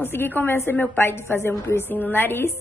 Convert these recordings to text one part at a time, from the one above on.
consegui convencer meu pai de fazer um piercing no nariz.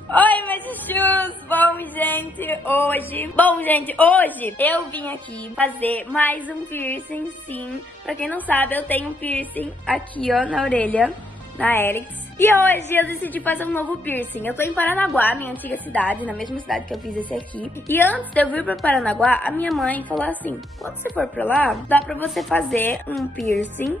Oi, meus! Bom, gente, hoje... Bom, gente, hoje eu vim aqui fazer mais um piercing, sim. Pra quem não sabe, eu tenho um piercing aqui, ó, na orelha, na Helix. E hoje eu decidi fazer um novo piercing. Eu tô em Paranaguá, minha antiga cidade, na mesma cidade que eu fiz esse aqui. E antes de eu vir pra Paranaguá, a minha mãe falou assim, quando você for pra lá, dá pra você fazer um piercing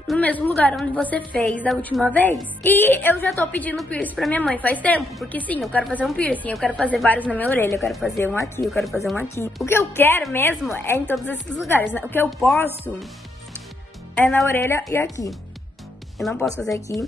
no mesmo lugar onde você fez da última vez. E eu já tô pedindo piercing pra minha mãe faz tempo, porque sim, eu quero fazer um piercing, eu quero fazer vários na minha orelha, eu quero fazer um aqui, eu quero fazer um aqui. O que eu quero mesmo é em todos esses lugares, né? O que eu posso é na orelha e aqui. Eu não posso fazer aqui.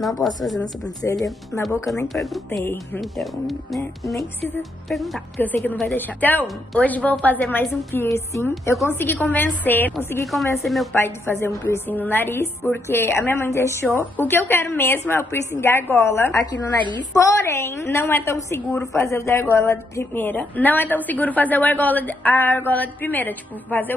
Não posso fazer na sobrancelha. Na boca eu nem perguntei. Então, né, nem precisa perguntar. Porque eu sei que não vai deixar. Então, hoje vou fazer mais um piercing. Eu consegui convencer, consegui convencer meu pai de fazer um piercing no nariz. Porque a minha mãe deixou. O que eu quero mesmo é o piercing de argola aqui no nariz. Porém, não é tão seguro fazer o de argola de primeira. Não é tão seguro fazer o argola de, a argola de primeira. Tipo, fazer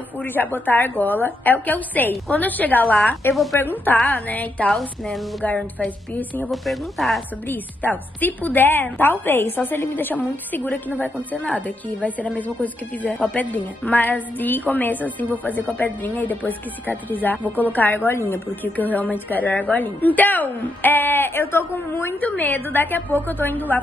o furo e já botar a argola. É o que eu sei. Quando eu chegar lá, eu vou perguntar, né, e tal, né, no lugar onde faz faz piercing, eu vou perguntar sobre isso e tal. Se puder, talvez, só se ele me deixar muito segura que não vai acontecer nada, que vai ser a mesma coisa que eu fizer com a pedrinha. Mas de começo, assim, vou fazer com a pedrinha e depois que cicatrizar, vou colocar a argolinha, porque o que eu realmente quero é a argolinha. Então, é, eu tô com muito medo, daqui a pouco eu tô indo lá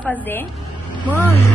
fazer. Mano...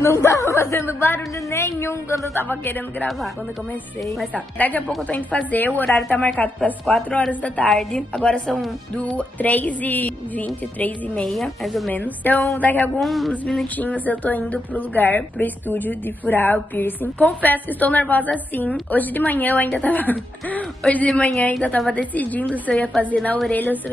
Não tava fazendo barulho nenhum quando eu tava querendo gravar, quando eu comecei. Mas tá, daqui a pouco eu tô indo fazer, o horário tá marcado para as 4 horas da tarde. Agora são do 3 e 20, 3 e meia, mais ou menos. Então, daqui a alguns minutinhos eu tô indo pro lugar, pro estúdio de furar o piercing. Confesso que estou nervosa sim. Hoje de manhã eu ainda tava... Hoje de manhã ainda tava decidindo se eu ia fazer na orelha ou se eu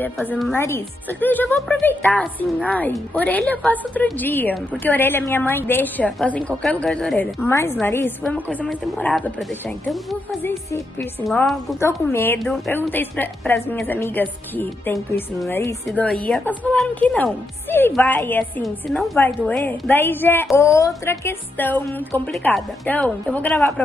ia fazer no nariz. Só que eu já vou aproveitar, assim, ai, orelha eu faço outro dia. Porque orelha minha mãe deixa fazer em qualquer lugar da orelha. Mas nariz foi uma coisa mais demorada pra deixar. Então vou fazer esse piercing logo. Tô com medo. Perguntei pra, pras minhas amigas que tem piercing no nariz se doía. Elas falaram que não. Se vai, assim, se não vai doer, daí já é outra questão muito complicada. Então, eu vou gravar pra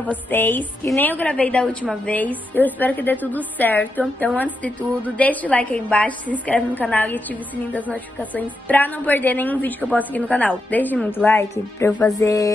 vocês, que nem eu gravei da última vez. Eu espero que dê tudo certo. Então, antes de tudo, deixa o like aí embaixo, se inscreve no canal e ative o sininho das notificações pra não perder nenhum vídeo que eu posto aqui no canal. Deixe muito like pra eu fazer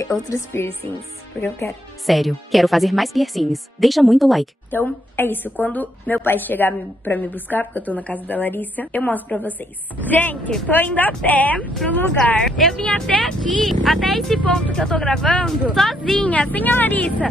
outros piercings, porque eu quero. Sério, quero fazer mais piercings. Deixa muito like. Então, é isso. Quando meu pai chegar pra me buscar, porque eu tô na casa da Larissa, eu mostro pra vocês. Gente, tô indo a pé pro lugar. Eu vim até aqui, até esse ponto que eu tô gravando, sozinha, sem a Larissa,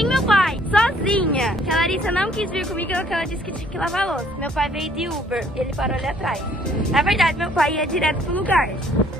sem meu pai, sozinha. Que a Larissa não quis vir comigo, porque ela disse que tinha que lavar louça. Meu pai veio de Uber, ele parou ali atrás. Na verdade, meu pai ia direto pro lugar.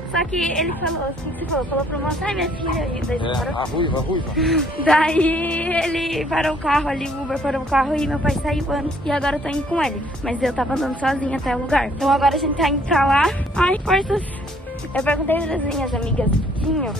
Só que ele falou assim, se falou, falou pro moço, ai minha filha, e daí é, parou. a ruiva, a ruiva. Daí ele parou o carro ali, o Uber parou o carro e meu pai saiu antes. E agora eu tô indo com ele. Mas eu tava andando sozinha até o lugar. Então agora a gente tá indo pra lá. Ai, forças. Eu perguntei das minhas amigas que tinham.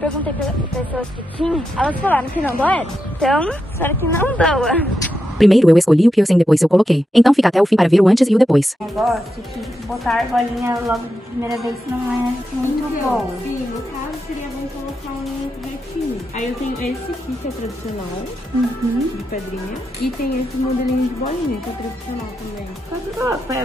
Perguntei pra pessoas que tinham. Elas falaram que não doeram. Então, espero que não doa. Primeiro eu escolhi o piercing, depois eu coloquei. Então fica até o fim para ver o antes e o depois. Negócio que botar a argolinha logo de primeira vez não é muito Sim, bom. Sim, no caso seria bom colocar um retinho. Aí eu tenho esse aqui que é tradicional, uhum. de pedrinha. E tem esse modelinho de bolinha, que é tradicional também. Qual que coloca? É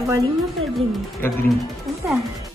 bolinha ou pedrinha? Pedrinha. Então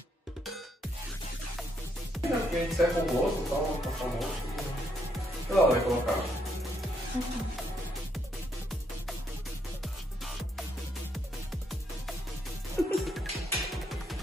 tá. A gente sai com gosto, só uma famosa. Sei lá, vai colocar. Uhum.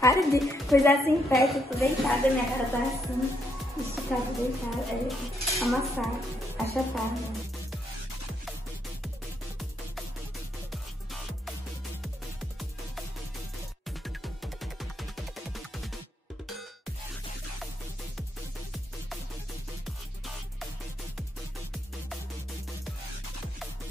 Para de coisar assim em pé, eu tô deitada, minha cara tá assim, esticada, deitada, é amassar,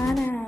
parah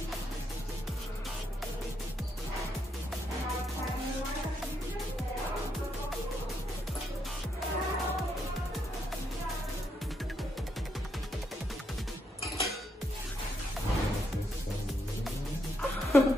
achatada.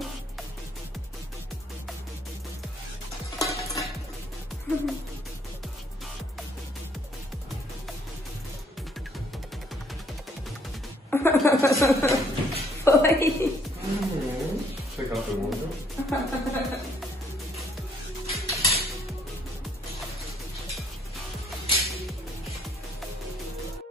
Foi. Uhum. Você quer uma pergunta?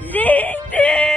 Gente!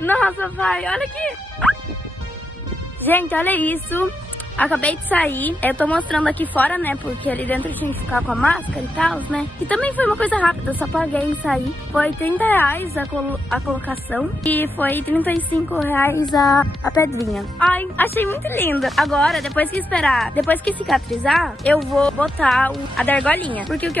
Nossa, vai, olha aqui. Gente, olha isso. Acabei de sair. Eu tô mostrando aqui fora, né? Porque ali dentro tinha que ficar com a máscara e tal, né? E também foi uma coisa rápida, só paguei e saí. Foi 30 reais a, a colocação e foi 35 reais a, a pedrinha. Ai, achei muito lindo. Agora, depois que esperar, depois que cicatrizar, eu vou botar o, a da argolinha. Porque o que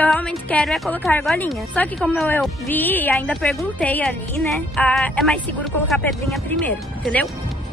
eu realmente quero é colocar a argolinha. Só que como eu, eu vi e ainda perguntei ali, né? A, é mais seguro colocar a pedrinha primeiro, entendeu?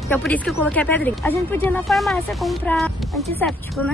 Então por isso que eu coloquei a pedrinha. A gente podia ir na farmácia comprar antisséptico, né?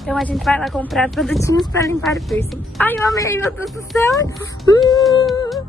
Então a gente vai lá comprar produtinhos pra limpar o piercing. Ai, eu amei, meu Deus do céu.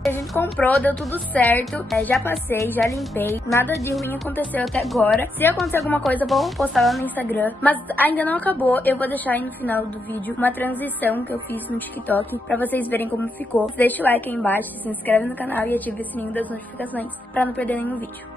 A gente comprou, deu tudo certo. É, já passei, já limpei. Nada de ruim aconteceu até agora. Se acontecer alguma coisa, vou postar lá no Instagram. Mas ainda não acabou. Eu vou deixar aí no final do vídeo uma transição que eu fiz no TikTok pra vocês verem como ficou. Deixa o like aí embaixo, se inscreve no canal e ative o sininho das notificações pra não perder nenhum vídeo.